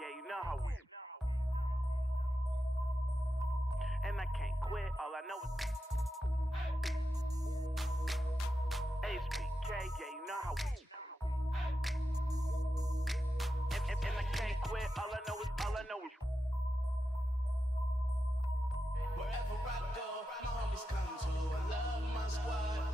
yeah, you know how we. And I can't quit, all I know is. HBK, yeah, you know how we. And, and, and I can't quit, all I know is, all I know is. Wherever I go, my homies come to. I love my squad.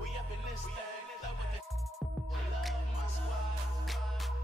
We up in this thing, love with the. I love my squad.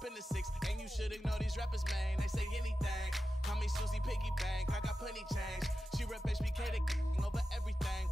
Up in the six, and you should ignore these rappers, man. They say anything. Call me Susie Piggy Bank, I got plenty change. She rep HBK the over everything.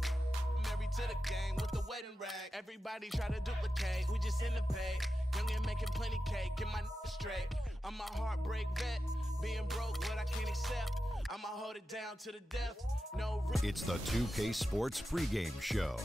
Married to the game with the wedding. Everybody try to duplicate, we just innovate. Young and making plenty cake, get my straight. I'm a heartbreak vet, being broke, what I can't accept. I'ma hold it down to the death. No It's the 2K Sports pregame show.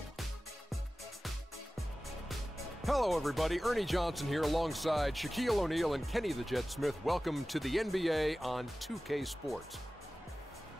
Hello, everybody. Ernie Johnson here alongside Shaquille O'Neal and Kenny the Jet Smith. Welcome to the NBA on 2K Sports.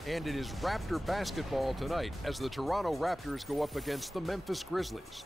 And it is Raptor basketball tonight as the Toronto Raptors go up against the Memphis Grizzlies.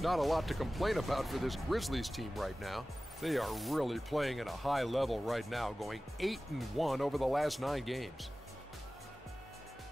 Not a lot to complain about for this Grizzlies team right now. They are really playing at a high level right now, going 8 and 1 over the last 9 games.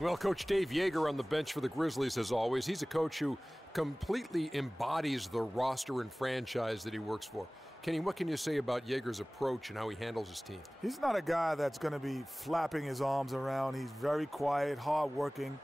Well, Coach Dave Joerger on the bench for the Grizzlies, as always. He's a coach who completely embodies the roster and franchise that he works for. Kenny, what can you say about Joerger's approach and how he handles his team? He's not a guy that's going to be flapping his arms around. He's very quiet, hardworking.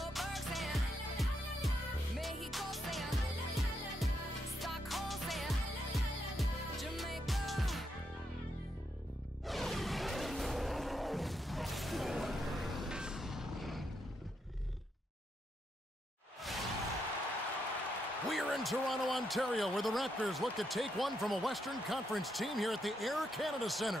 We're in Toronto, Ontario, where the Raptors look to take one from a Western Conference team here at the Air Canada Centre.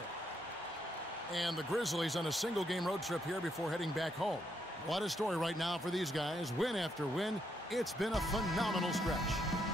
And the Grizzlies on a single game road trip here before heading back home. What a story right now for these guys. Win after win. It's been a phenomenal stretch.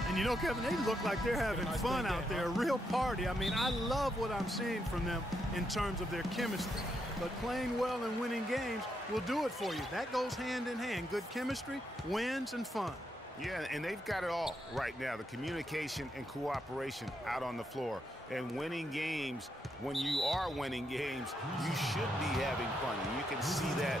And you know, Kevin, they look like they're having nice fun big out game, there, a real party. I mean, I love what I'm seeing from them in terms of their chemistry. But playing well and winning games will do it for you. That goes hand in hand. Good chemistry, wins, and fun. Yeah, and they've got it all right now. The communication and cooperation out on the floor. And winning games, when you are winning games, you should be having fun. And you can see that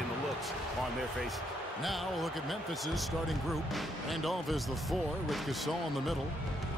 in the looks on their faces. Now look at Memphis's starting group. Randolph is the four with Gasol in the middle.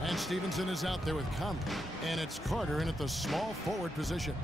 And Stevenson is out there with Conley. And it's Carter in at the small forward position.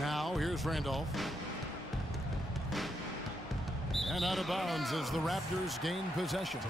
Now here's Randolph. And out of bounds as the Raptors gain possession.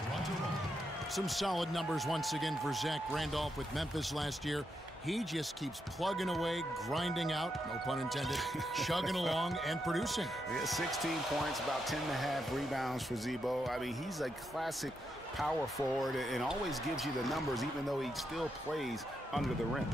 Some solid numbers once again for Zach Randolph with Memphis last year. He just keeps plugging away, grinding out, no pun intended, chugging along and producing. Yeah, 16 points, about 10 and a half rebounds for Z-Bo. I mean, he's a classic power forward and always gives you the numbers, even though he still plays under the rim.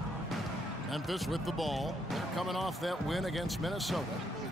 Memphis with the ball. They're coming off that win against Minnesota.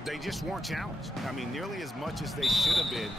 They just weren't challenged. I mean, nearly as much as they should have been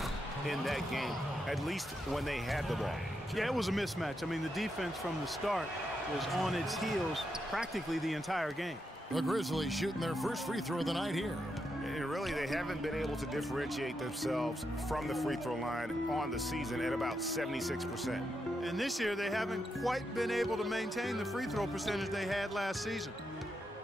in that game, at least when they had the ball. Yeah, it was a mismatch. I mean, the defense from the start was on its heels practically the entire game. The Grizzlies shooting their first free throw of the night here. And really, they haven't been able to differentiate themselves from the free throw line on the season at about 76%. And this year, they haven't quite been able to maintain the free throw percentage they had last season.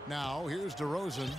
Now here's DeRozan.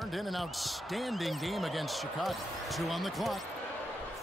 Turned in an outstanding game against Chicago. Two on the clock.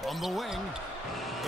From the wing.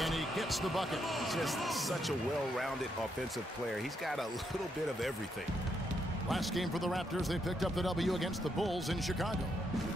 And he gets the bucket. Just such a well-rounded offensive player. He's got a little bit of everything. Last game for the Raptors, they picked up the W against the Bulls in Chicago.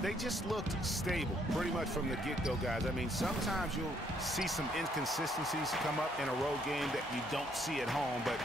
They just looked stable pretty much from the get-go, guys. I mean, sometimes you'll see some inconsistencies come up in a road game that you don't see at home, but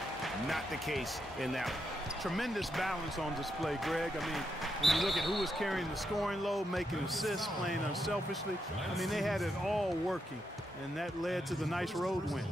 not the case in that one. Tremendous balance on display, Greg. I mean, when you look at who was carrying the scoring load, making assists, playing unselfishly, I mean, they had it all working, and that led to the nice road win.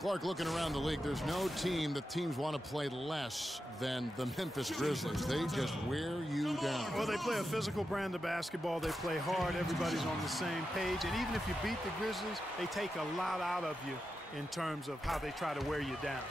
Clark, looking around the league, there's no team that teams want to play less than the Memphis Grizzlies. They just wear you down. Well, they play a physical brand of basketball. They play hard. Everybody's on the same page. And even if you beat the Grizzlies, they take a lot out of you in terms of how they try to wear you down.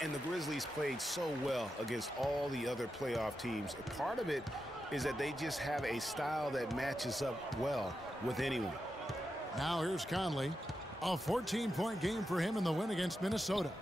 And the Grizzlies played so well against all the other playoff teams. Part of it is that they just have a style that matches up well with anyone. Now here's Conley. A 14-point game for him in the win against Minnesota.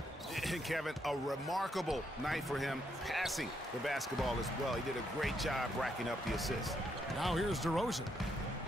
And Kevin, a remarkable night for him passing the basketball as well. He did a great job racking up the assists. Now here's DeRozan.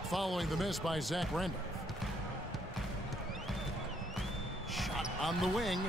Following the miss by Zach Randolph. Shot on the wing.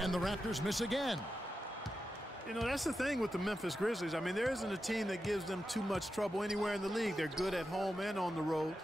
And the Raptors miss again. You know, that's the thing with the Memphis Grizzlies. I mean, there isn't a team that gives them too much trouble anywhere in the league. They're good at home and on the road.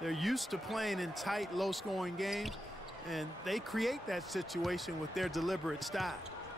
They're used to playing in tight, low-scoring games, and they create that situation with their deliberate style.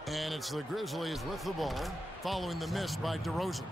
And it's the Grizzlies with the ball following the miss by DeRozan.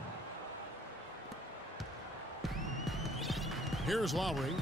Here's Lowry.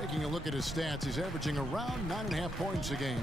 Taking a look at his stats, he's averaging around nine and a half points a game.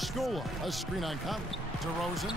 Scola, a screen on Conley. DeRozan.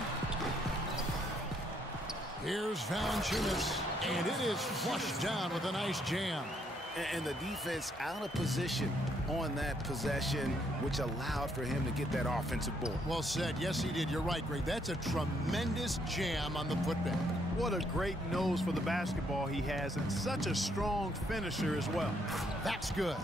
Here's Valanciunas, and it is flushed down with a nice jam. And the defense out of position on that possession, which allowed for him to get that offensive board. Well said. Yes, he did. You're right, Greg. That's a tremendous jam on the putback. What a great nose for the basketball he has, and such a strong finisher as well. That's good.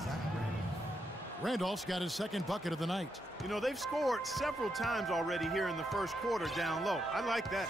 Randolph's got his second bucket of the night. You know, they've scored several times already here in the first quarter down low. I like that.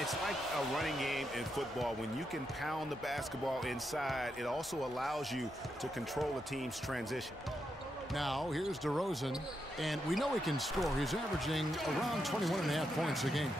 It's like a running game in football. When you can pound the basketball inside, it also allows you to control a team's transition. Now, here's DeRozan, and we know he can score. He's averaging around 21 and a half points a game.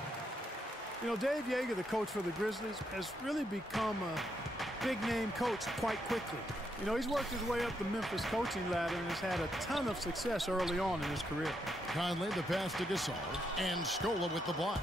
You know, Dave Joerger, the coach for the Grizzlies, has really become a big-name coach quite quickly. You know, he's worked his way up the Memphis coaching ladder and has had a ton of success early on in his career. Conley, the pass to Gasol, and Scola with the block.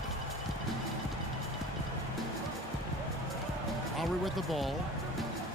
Lowry with the ball.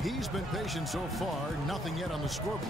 He's been patient so far, nothing yet on the scoreboard.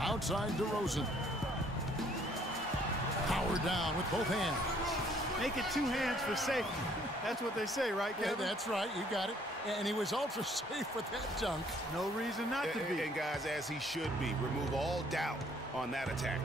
Outside DeRozan. Power down with both hands. Make it two hands for safety. That's what they say, right, Kevin? Yeah, that's right. You got it. And he was ultra safe with that dunk. No reason not to be. and guys, as he should be, remove all doubt on that attack.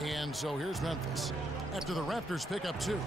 And so here's Memphis after the Raptors pick up two.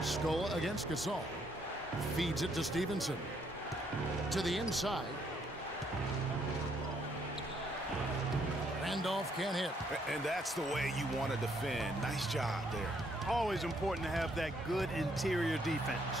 Scola against Gasol. Feeds it to Stevenson. To the inside. Randolph can't hit. And that's the way you want to defend. Nice job there. Always important to have that good interior defense.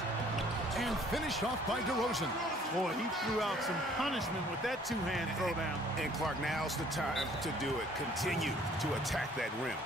And finished off by DeRozan. Boy, he threw out some punishment with that two-hand throwdown. And Clark, now's the time to do it. Continue to attack that rim.